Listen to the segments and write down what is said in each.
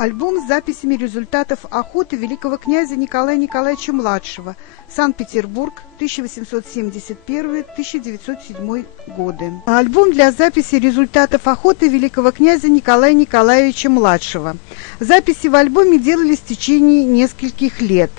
Альбом с записями результатов охоты великого князя Николая Николаевича-младшего, Санкт-Петербург, 1871-1907 годы. Альбом для записи результатов охоты великого князя Николая Николаевича-младшего. Записи в альбоме делались в течение нескольких лет.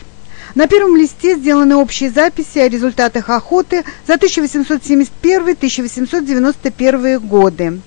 На первом листе сделаны общие записи о результатах охоты за 1871-1891 годы.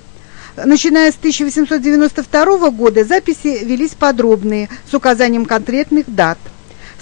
Начиная с 1892 года записи велись подробные, с указанием конкретных дат.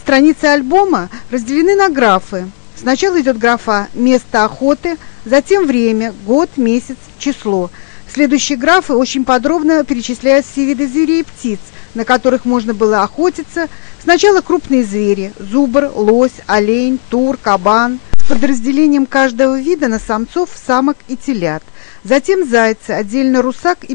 Страницы альбома разделены на графы. Сначала идет графа «Место охоты», затем время, год, месяц, число. Следующие графы очень подробно перечисляют все виды зверей и птиц, на которых можно было охотиться. Сначала крупные звери – зубр, лось, олень, тур, кабан – с подразделением каждого вида на самцов, самок и телят. Затем зайцы, отдельно русак и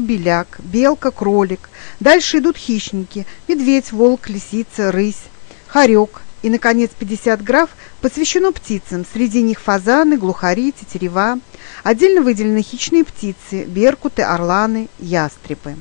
беляк, белка, кролик. Дальше идут хищники – медведь, волк, лисица, рысь, хорек. И, наконец, 50 граф посвящено птицам, среди них фазаны, глухари, тетерева. Отдельно выделены хищные птицы – беркуты, орланы, ястребы.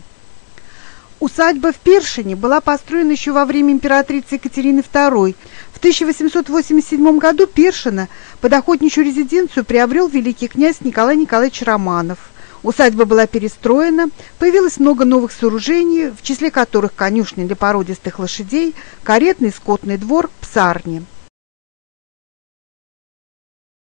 Усадьба в Першине была построена еще во время императрицы Екатерины II. В 1887 году Першина под охотничью резиденцию приобрел великий князь Николай Николаевич Романов. Усадьба была перестроена, появилось много новых сооружений, в числе которых конюшни для породистых лошадей, каретный скотный двор, псарни.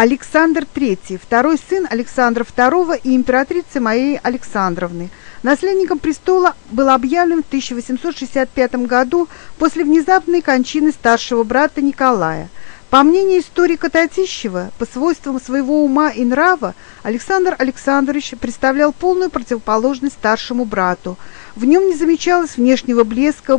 Александр III, второй сын Александра II и императрицы Марии Александровны. Наследником престола был объявлен в 1865 году после внезапной кончины старшего брата Николая – по мнению историка Татищева, по свойствам своего ума и нрава, Александр Александрович представлял полную противоположность старшему брату. В нем не замечалось внешнего блеска,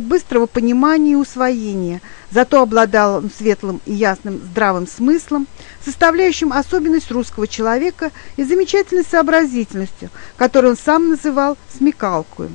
быстрого понимания и усвоения, зато обладал он светлым и ясным здравым смыслом, составляющим особенность русского человека и замечательной сообразительностью, которую он сам называл смекалкой.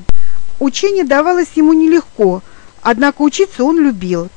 Учение давалось ему нелегко, однако учиться он любил –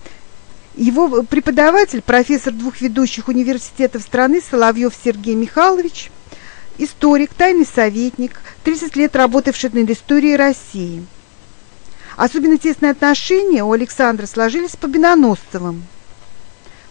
его преподаватель, профессор двух ведущих университетов страны Соловьев Сергей Михайлович, историк, тайный советник, 30 лет работавший над историей России. Особенно тесные отношения у Александра сложились с Победоносцевым.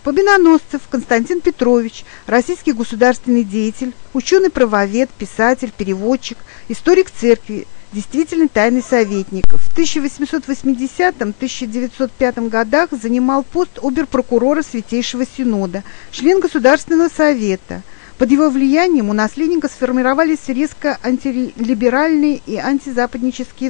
Победоносцев Константин Петрович, российский государственный деятель, ученый-правовед, писатель, переводчик, историк церкви, действительный тайный советник. В 1880-1905 годах занимал пост оберпрокурора Святейшего Синода, член Государственного совета. Под его влиянием у наследника сформировались резко антилиберальные и антизападнические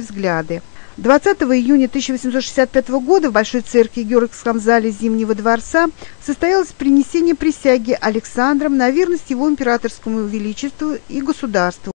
взгляды. 20 июня 1865 года в Большой церкви Георгиевском зале Зимнего дворца состоялось принесение присяги Александром на верность его императорскому величеству и государству.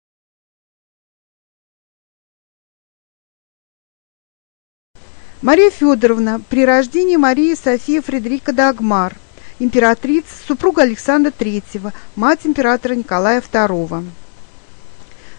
Мария Федоровна, при рождении Марии София Фредерика Дагмар, императрица, супруга Александра III, мать императора Николая II.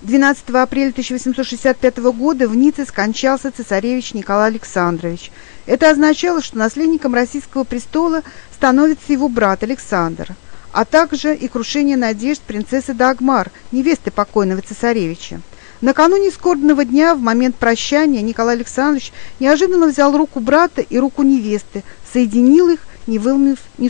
12 апреля 1865 года в Ницце скончался цесаревич Николай Александрович. Это означало, что наследником российского престола становится его брат Александр, а также и крушение надежд принцессы Дагмар, невесты покойного цесаревича. Накануне скорбного дня, в момент прощания, Николай Александрович неожиданно взял руку брата и руку невесты, соединил их, не вымыв ни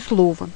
слова.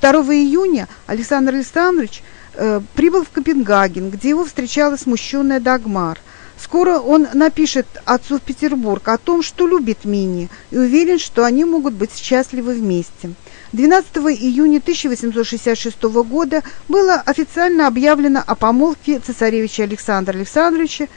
2 июня Александр Александрович э, прибыл в Копенгаген, где его встречала смущенная Дагмар. Скоро он напишет отцу в Петербург о том, что любит Мини, и уверен, что они могут быть счастливы вместе. 12 июня 1866 года было официально объявлено о помолвке цесаревича Александра Александровича.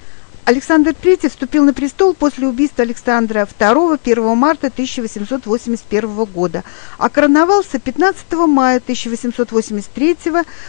Александр III вступил на престол после убийства Александра II 1 марта 1881 года, а короновался 15 мая 1883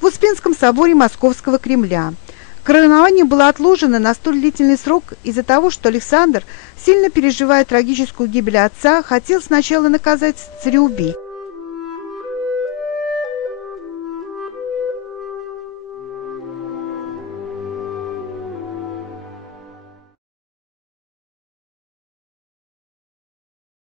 в Успенском соборе Московского Кремля. Коронование было отложено на столь длительный срок из-за того, что Александр, сильно переживая трагическую гибель отца, хотел сначала наказать цареубийц.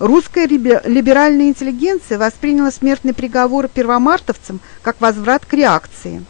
Русская либеральная интеллигенция восприняла смертный приговор первомартовцам как возврат к реакции.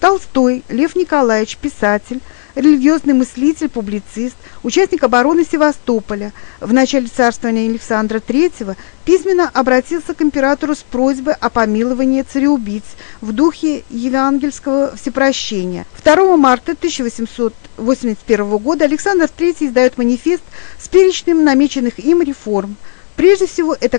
Толстой Лев Николаевич, писатель, религиозный мыслитель, публицист, участник обороны Севастополя, в начале царствования Александра III письменно обратился к императору с просьбой о помиловании цареубийц в духе евангельского всепрощения. 2 марта 1881 года Александр III издает манифест с перечнем намеченных им реформ – Прежде всего, это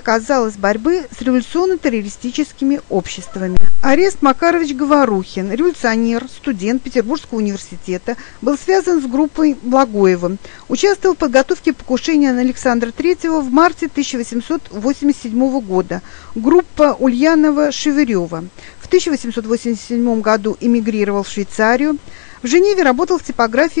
казалось борьбы с революционно-террористическими обществами. Арест Макарович Говорухин, революционер, студент Петербургского университета, был связан с группой Благоева. Участвовал в подготовке покушения на Александра III в марте 1887 года. Группа Ульянова-Шеверева. В 1887 году эмигрировал в Швейцарию. В Женеве работал в типографии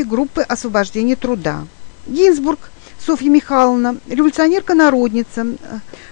группы освобождения труда. Гинзбург – Софья Михайловна, революционерка-народница.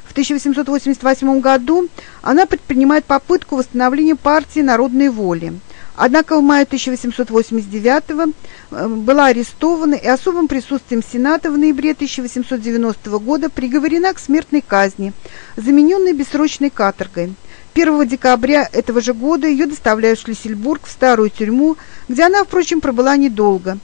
В 1888 году она предпринимает попытку восстановления партии народной воли. Однако в мае 1889 э, была арестована и особым присутствием Сената в ноябре 1890 года приговорена к смертной казни, замененной бессрочной каторгой. 1 декабря этого же года ее доставляют в Шлиссельбург, в старую тюрьму, где она, впрочем, пробыла недолго.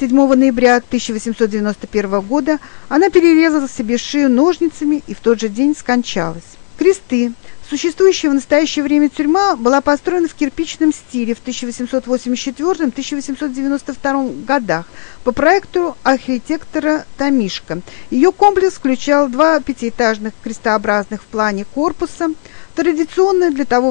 7 ноября 1891 года она перерезала себе шею ножницами и в тот же день скончалась. Кресты. Существующая в настоящее время тюрьма была построена в кирпичном стиле в 1884-1892 годах по проекту архитектора Томишко. Ее комплекс включал два пятиэтажных крестообразных в плане корпуса – Традиционная для того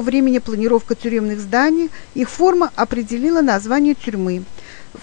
времени планировка тюремных зданий, их форма определила название тюрьмы.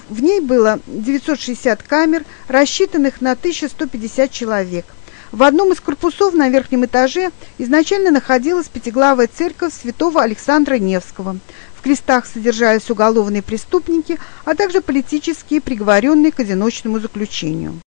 В ней было 960 камер, рассчитанных на 1150 человек. В одном из корпусов на верхнем этаже изначально находилась пятиглавая церковь святого Александра Невского. В крестах содержались уголовные преступники, а также политические приговоренные к одиночному заключению.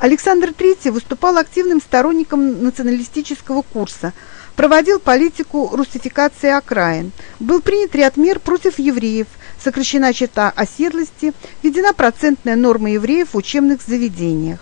Александр III выступал активным сторонником националистического курса, проводил политику русификации окраин. Был принят ряд мер против евреев, сокращена черта оседлости, введена процентная норма евреев в учебных заведениях.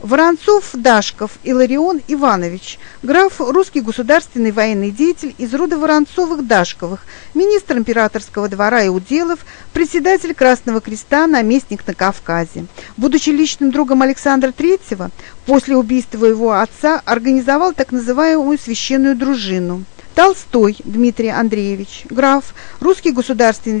Воронцов-Дашков Иларион Иванович, граф, русский государственный военный деятель из рода Воронцовых-Дашковых, министр императорского двора и уделов, председатель Красного Креста, наместник на Кавказе. Будучи личным другом Александра III, после убийства его отца организовал так называемую священную дружину. Толстой Дмитрий Андреевич, граф, русский государственный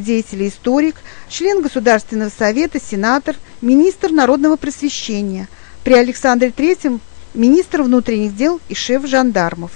деятель и историк, член Государственного совета, сенатор, министр народного просвещения – при Александре III министр внутренних дел и шеф жандармов.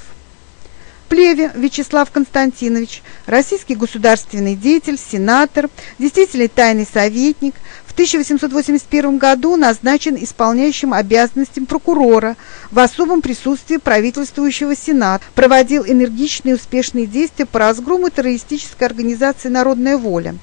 Плеве Вячеслав Константинович, российский государственный деятель, сенатор, действительный тайный советник, в 1881 году назначен исполняющим обязанностям прокурора в особом присутствии правительствующего Сената, проводил энергичные и успешные действия по разгрому террористической организации «Народная воля».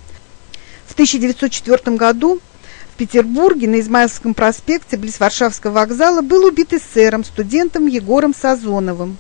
В 1904 году Петербурге на Измайловском проспекте близ Варшавского вокзала был убит эсером, студентом Егором Сазоновым,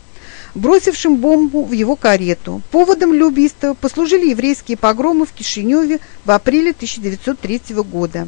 бросившим бомбу в его карету. Поводом для убийства послужили еврейские погромы в Кишиневе в апреле 1903 года.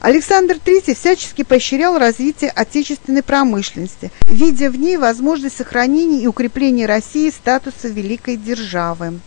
Александр III всячески поощрял развитие отечественной промышленности, видя в ней возможность сохранения и укрепления России статуса великой державы.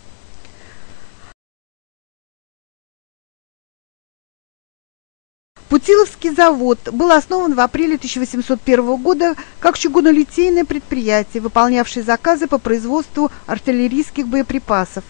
Путиловский завод был основан в апреле 1801 года как чугунолитейное предприятие, выполнявшее заказы по производству артиллерийских боеприпасов.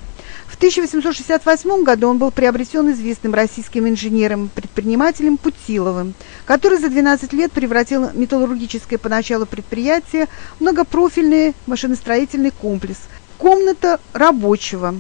В 1868 году он был приобретен известным российским инженером-предпринимателем Путиловым, который за 12 лет превратил металлургическое поначалу предприятие в многопрофильный машиностроительный комплекс – комната рабочего.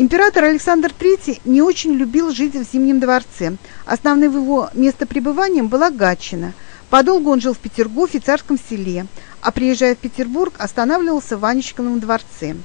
Император Александр III не очень любил жить в Зимнем дворце. Основным его местопребыванием была Гатчина. Подолгу он жил в Петергофе и Царском селе, а приезжая в Петербург, останавливался в Ванечковом дворце.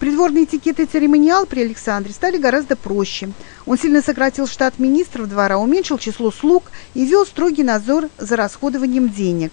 Придворный этикет и церемониал при Александре стали гораздо проще. Он сильно сократил штат министров двора, уменьшил число слуг и вел строгий надзор за расходованием денег.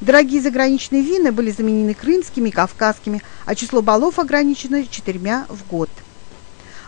Дорогие заграничные вина были заменены крымскими и кавказскими, а число балов ограничено четырьмя в год.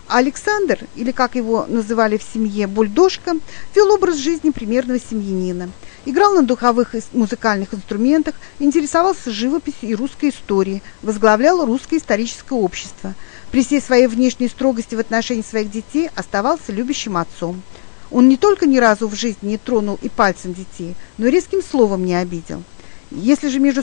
Александр, или как его называли в семье, бульдожка, вел образ жизни примерного семьянина. Играл на духовых и музыкальных инструментах, интересовался живописью и русской историей, возглавлял русское историческое общество. При всей своей внешней строгости в отношении своих детей оставался любящим отцом. Он не только ни разу в жизни не тронул и пальцем детей, но и резким словом не обидел. Если же между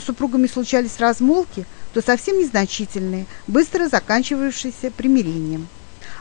супругами случались размолвки, то совсем незначительные, быстро заканчивавшиеся примирением.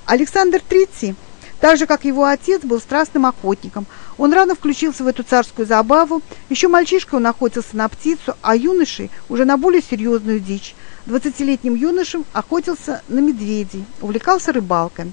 Александр III, так же как его отец, был страстным охотником. Он рано включился в эту царскую забаву. Еще мальчишкой он охотился на птицу, а юношей уже на более серьезную дичь. Двадцатилетним юношем охотился на медведей, увлекался рыбалкой.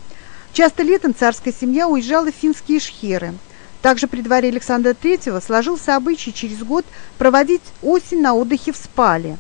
Часто летом царская семья уезжала в финские шхеры. Также при дворе Александра III сложился обычай через год проводить осень на отдыхе в Спале,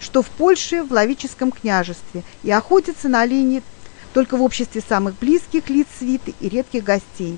что в Польше в Лавическом княжестве, и охотиться на оленей только в обществе самых близких лиц свиты и редких гостей.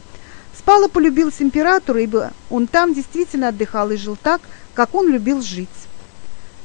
Спала полюбился императору, ибо он там действительно отдыхал и жил так, как он любил жить.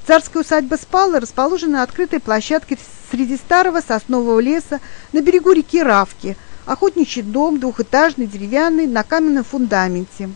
Царская усадьба Спала расположена на открытой площадке среди старого соснового леса на берегу реки Равки. Охотничий дом, двухэтажный, деревянный, на каменном фундаменте.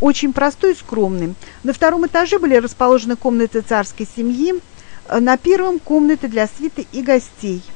Очень простой и скромный. На втором этаже были расположены комнаты царской семьи, на первом комнаты для свиты и гостей –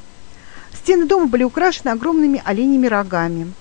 Стены дома были украшены огромными оленями рогами.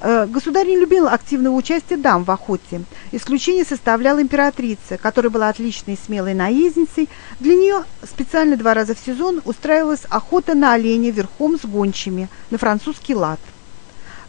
Э, государь не любил активного участия дам в охоте. Исключение составляла императрица, которая была отличной и смелой наездницей. Для нее специально два раза в сезон устраивалась охота на оленя верхом с гончими на французский лад.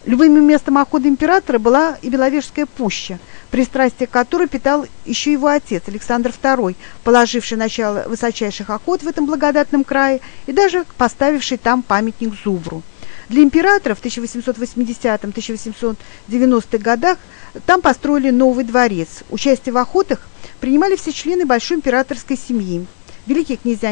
Любым местом охоты императора была и Беловежская пуща, пристрастие которой питал еще его отец Александр II, положивший начало высочайших охот в этом благодатном крае и даже поставивший там памятник Зубру. Для императора в 1880-1890 годах там построили новый дворец. Участие в охотах принимали все члены большой императорской семьи. Великие князья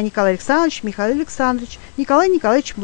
Николай Александрович, Михаил Александрович, Николай Николаевич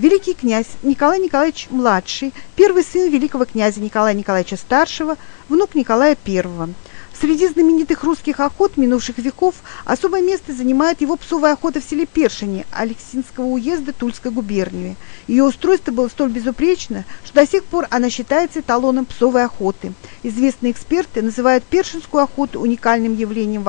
великий князь Николай Николаевич Младший, первый сын великого князя Николая Николаевича Старшего, внук Николая I. Среди знаменитых русских охот минувших веков особое место занимает его псовая охота в селе Першине Алексинского уезда Тульской губернии. Ее устройство было столь безупречно, что до сих пор она считается эталоном псовой охоты. Известные эксперты называют першинскую охоту уникальным явлением в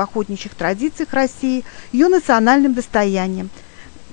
охотничьих традициях России, ее национальным достоянием.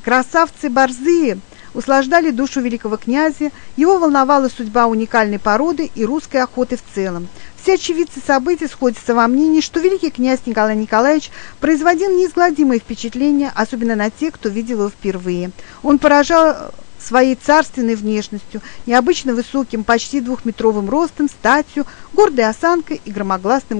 Красавцы-борзые услаждали душу великого князя, его волновала судьба уникальной породы и русской охоты в целом. Все очевидцы событий сходятся во мнении, что великий князь Николай Николаевич производил неизгладимое впечатление, особенно на тех, кто видел его впервые. Он поражал своей царственной внешностью, необычно высоким, почти двухметровым ростом, статью, гордой осанкой и громогласным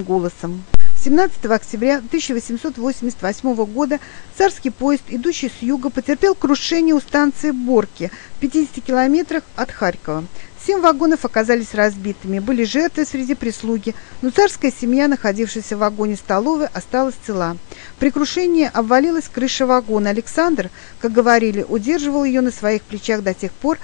голосом. 17 октября 1888 года царский поезд, идущий с юга, потерпел крушение у станции Борки в 50 километрах от Харькова. Семь вагонов оказались разбитыми, были жертвы среди прислуги, но царская семья, находившаяся в вагоне столовой, осталась цела. При крушении обвалилась крыша вагона. Александр, как говорили, удерживал ее на своих плечах до тех пор,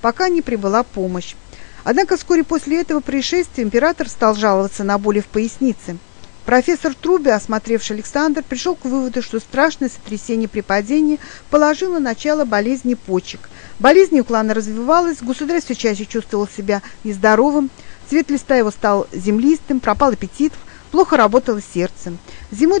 пока не прибыла помощь. Однако вскоре после этого происшествия император стал жаловаться на боли в пояснице. Профессор Труби, осмотревший Александр, пришел к выводу, что страшное сотрясение при падении положило начало болезни почек. Болезнь неуклонно развивалась, государь все чаще чувствовал себя нездоровым, цвет листа его стал землистым, пропал аппетит, плохо работало сердце. Зимой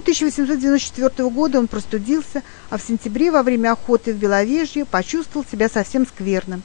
1894 года он простудился, а в сентябре во время охоты в Беловежье почувствовал себя совсем скверно.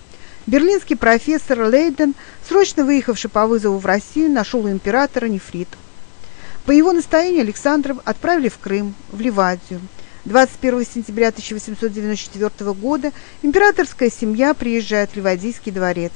Берлинский профессор Лейден, срочно выехавший по вызову в Россию, нашел у императора нефрит. По его настоянию Александров отправили в Крым, в Ливадию. 21 сентября 1894 года императорская семья приезжает в Ливадийский дворец.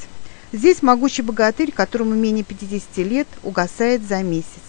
Здесь могучий богатырь, которому менее 50 лет, угасает за месяц.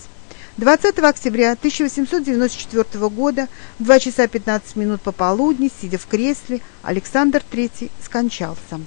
20 октября 1894 года в 2 часа 15 минут пополудни, сидя в кресле, Александр III скончался.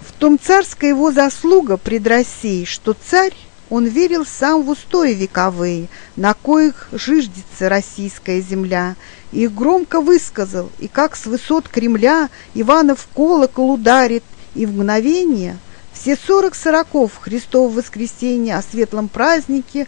В том царская его заслуга пред Россией, что царь он верил сам в устои вековые, на коих жиждется российская земля, и громко высказал, и как с высот Кремля Иванов колокол ударит, и в мгновение все сорок сороков Христово воскресенье о светлом празднике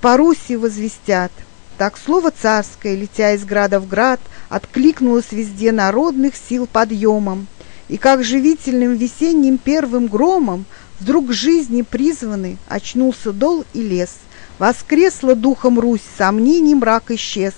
по Руси возвестят. Так слово царское, летя из града в град, откликнулось везде народных сил подъемом, и как живительным весенним первым громом Вдруг к жизни призванный очнулся дол и лес. Воскресла духом Русь, сомнений мрак исчез,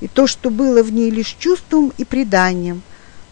И то, что было в ней лишь чувством и преданием,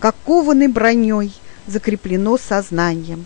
Как броней закреплено сознанием.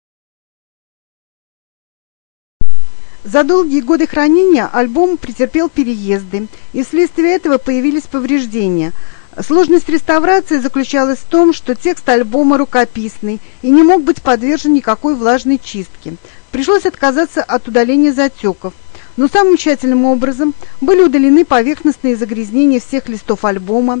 За долгие годы хранения альбом претерпел переезды, и вследствие этого появились повреждения – Сложность реставрации заключалась в том, что текст альбома рукописный и не мог быть подвержен никакой влажной чистке. Пришлось отказаться от удаления затеков. Но самым тщательным образом были удалены поверхностные загрязнения всех листов альбома,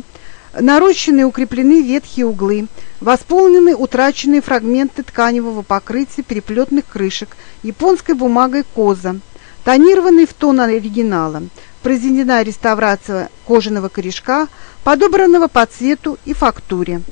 нарощены и укреплены ветхие углы, восполнены утраченные фрагменты тканевого покрытия переплетных крышек японской бумагой коза, тонированный в тон оригинала, произведена реставрация кожаного корешка, подобранного по цвету и фактуре.